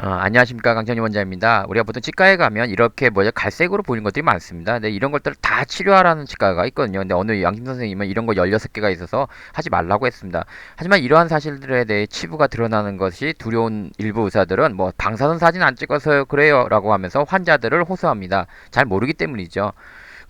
어, 안녕하십니까 강찬희 원장입니다. 우리가 보통 치과에 가면 이렇게 뭐죠 갈색으로 보이는 것들이 많습니다. 근데 이런 것들을 다 치료하라는 치과가 있거든요. 근데 어느 양심 선생님은 이런 거 16개가 있어서 하지 말라고 했습니다. 하지만 이러한 사실들에 대해 치부가 드러나는 것이 두려운 일부 의사들은 뭐 방사선 사진 안 찍어서 그래요 라고 하면서 환자들을 호소합니다. 잘 모르기 때문이죠.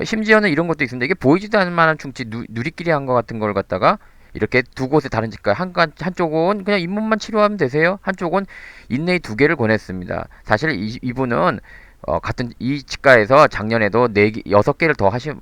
심지어는 이런 것도 있습니다. 이게 보이지도 않을 만한 충치 누, 누리끼리 한 것 같은 걸 갖다가 이렇게 두 곳에 다른 치과 한 한쪽은 그냥 잇몸만 치료하면 되세요. 한쪽은 인내이 두 개를 권했습니다. 사실 이, 이분은 어, 같은 이 치과에서 작년에도 네 개, 여섯 개를 더 하시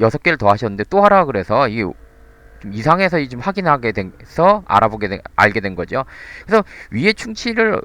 여섯 개를 더 하셨는데 또 하라 그래서 이게 좀 이상해서 좀 확인하게 돼서 알아보게 된, 알게 된 거죠. 그래서 위에 충치가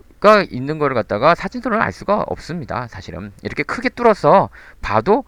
있는 거를 갖다가 사진으로는 알 수가 없습니다. 사실은 이렇게 크게 뚫어서 봐도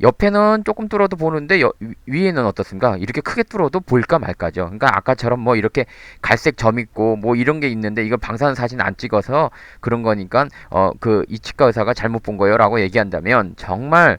옆에는 조금 뚫어도 보는데 여, 위에는 어떻습니까? 이렇게 크게 뚫어도 볼까 말까죠. 그러니까 아까처럼 뭐 이렇게 갈색 점 있고 뭐 이런 게 있는데 이거 방사선 사진 안 찍어서 그런 거니까 어 그 이 치과 의사가 잘못 본 거예요라고 얘기한다면 정말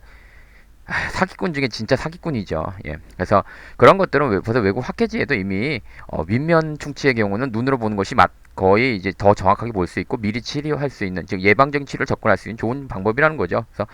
아, 사기꾼 중에 진짜 사기꾼이죠. 예. 그래서 그런 것들은 벌써 외국 학회지에도 이미 어, 윗면 충치의 경우는 눈으로 보는 것이 맞, 거의 이제 더 정확하게 볼 수 있고 미리 치료할 수 있는 즉 예방적인 치료를 접근할 수 있는 좋은 방법이라는 거죠. 그래서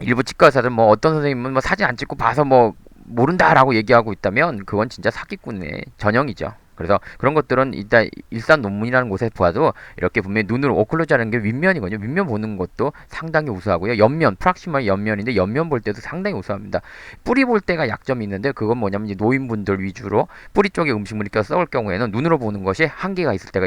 일부 치과 의사들 뭐 어떤 선생님은 뭐 사진 안 찍고 봐서 뭐 모른다라고 얘기하고 있다면 그건 진짜 사기꾼의 전형이죠. 그래서 그런 것들은 일단 일산 논문이라는 곳에 보아도 이렇게 분명히 눈으로 오클루즈하는 게 윗면이거든요. 윗면 보는 것도 상당히 우수하고요. 옆면, 프락시멀 옆면인데 옆면 볼 때도 상당히 우수합니다. 뿌리 볼 때가 약점이 있는데 그건 뭐냐면 노인분들 위주로 뿌리 쪽에 음식물이 껴서 썩을 경우에는 눈으로 보는 것이 한계가 있을 때가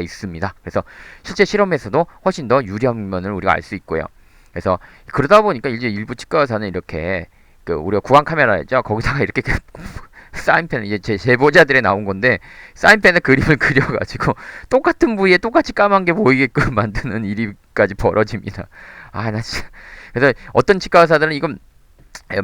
있습니다. 그래서 실제 실험에서도 훨씬 더 유리한 면을 우리가 알 수 있고요. 그래서 그러다 보니까 이제 일부 치과 의사는 이렇게 그 우리가 구강 카메라죠. 거기다가 이렇게 사인펜 이제 제 제보자들에 나온 건데 사인펜에 그림을 그려가지고 똑같은 부위에 똑같이 까만 게 보이게끔 만드는 일이까지 벌어집니다. 아 나 진짜 그래서 어떤 치과 의사들은 이건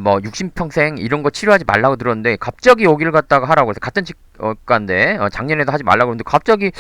뭐 60평생 이런 거 치료하지 말라고 들었는데 갑자기 여기를 갖다가 하라고 해서 같은 치과인데 어, 작년에도 하지 말라고 했는데 갑자기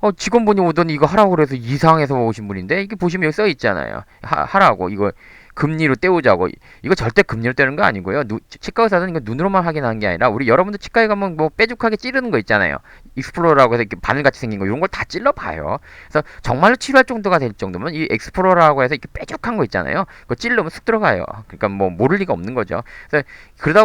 어, 직원분이 오더니 이거 하라고 그래서 이상해서 오신 분인데, 이게 보시면 여기 써 있잖아요. 하, 하라고. 이거 금리로 때우자고 이거 절대 금리로 때는 거 아니고요. 누, 치과 의사는 이거 눈으로만 확인하는 게 아니라 우리 여러분들 치과에 가면 뭐 뾰족하게 찌르는 거 있잖아요. 익스플로러라고 해서 이렇게 바늘같이 생긴 거 이런 걸 다 찔러 봐요. 그래서 정말로 치료할 정도가 될 정도면 이 엑스플로러라고 해서 이렇게 뾰족한 거 있잖아요. 그거 찔러면 쑥 들어가요. 그러니까 뭐 모를 리가 없는 거죠. 그래서 그러다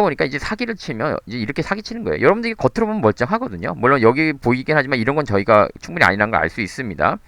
보니까 이제 사기를 치면 이제 이렇게 사기 치는 거예요. 여러분들이 겉으로 보면 멀쩡하거든요. 물론 여기 보이긴 하지만 이런 건 저희가 충분히 아니라는 걸 알 수 있습니다.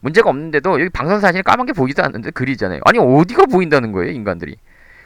문제가 없는데도 여기 방송 사진에 까만 게 보이지도 않는데 글이잖아요. 아니 어디가 보인다는 거예요 인간들이.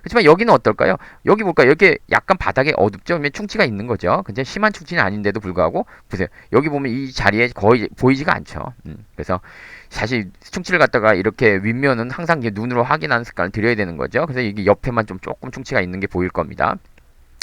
그렇지만 여기는 어떨까요? 여기 볼까요? 여기 약간 바닥에 어둡죠? 그러면 충치가 있는 거죠. 근데 심한 충치는 아닌데도 불구하고 보세요. 여기 보면 이 자리에 거의 보이지가 않죠. 음, 그래서 사실 충치를 갖다가 이렇게 윗면은 항상 눈으로 확인하는 습관을 들여야 되는 거죠. 그래서 이게 옆에만 좀 조금 충치가 있는 게 보일 겁니다.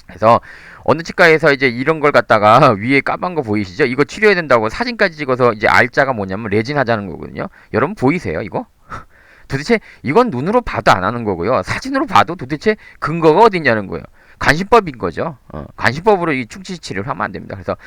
그래서 어느 치과에서 이제 이런 걸 갖다가 위에 까만 거 보이시죠? 이거 치료해야 된다고 사진까지 찍어서 이제 알자가 뭐냐면 레진 하자는 거거든요. 여러분 보이세요? 이거? 도대체 이건 눈으로 봐도 안 하는 거고요. 사진으로 봐도 도대체 근거가 어딨냐는 거예요. 간신법인 거죠. 어, 간신법으로 이 충치 치료를 하면 안 됩니다. 그래서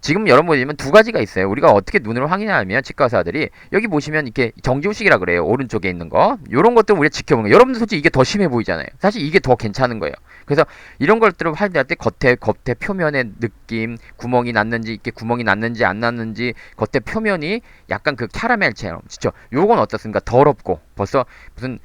지금 여러분 보시면 두 가지가 있어요. 우리가 어떻게 눈으로 확인하면 치과 의사들이 여기 보시면 이렇게 정지우식이라 그래요. 오른쪽에 있는 거. 이런 것들 우리가 지켜보는 거예요. 여러분들 솔직히 이게 더 심해 보이잖아요. 사실 이게 더 괜찮은 거예요. 그래서 이런 것들을 할때 겉에 겉에 표면의 느낌, 구멍이 났는지 이렇게 구멍이 났는지 안 났는지 겉에 표면이 약간 그 캐러멜처럼 진짜 요건 어떻습니까? 더럽고 벌써 무슨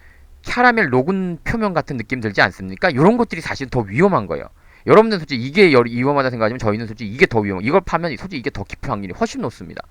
캐러멜 녹은 표면 같은 느낌 들지 않습니까? 이런 것들이 사실 더 위험한 거예요. 여러분들 솔직히 이게 위험하다 생각하지만 저희는 솔직히 이게 더 위험. 이걸 파면 솔직히 이게 더 깊은 확률이 훨씬 높습니다.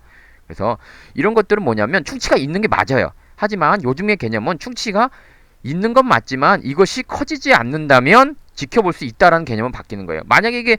그래서 이런 것들은 뭐냐면 충치가 있는 게 맞아요. 하지만 요즘의 개념은 충치가 있는 건 맞지만 이것이 커지지 않는다면 지켜볼 수 있다라는 개념은 바뀌는 거예요. 만약에 이게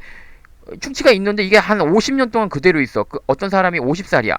충치가 있는데 이게 한 50년 동안 그대로 있어. 그 어떤 사람이 50살이야.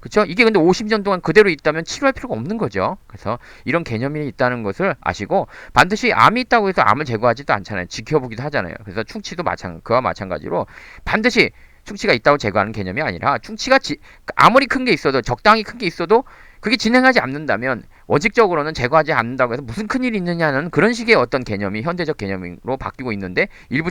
그렇죠? 이게 근데 50년 동안 그대로 있다면 치료할 필요가 없는 거죠. 그래서 이런 개념이 있다는 것을 아시고 반드시 암이 있다고 해서 암을 제거하지도 않잖아요. 지켜보기도 하잖아요. 그래서 충치도 마찬 그와 마찬가지로 반드시 충치가 있다고 제거하는 개념이 아니라 충치가 지, 아무리 큰 게 있어도 적당히 큰 게 있어도 그게 진행하지 않는다면 원칙적으로는 제거하지 않는다고 해서 무슨 큰일이 있느냐는 그런 식의 어떤 개념이 현대적 개념으로 바뀌고 있는데 일부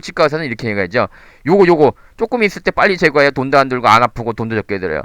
치과 의사는 이렇게 얘기하죠. 요거 요거 조금 있을 때 빨리 제거해야 돈도 안 들고 안 아프고 돈도 적게 들어요.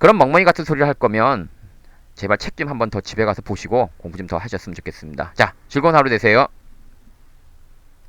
그런 멍멍이 같은 소리를 할 거면 제발 책 좀 한번 더 집에 가서 보시고 공부 좀 더 하셨으면 좋겠습니다. 자, 즐거운 하루 되세요.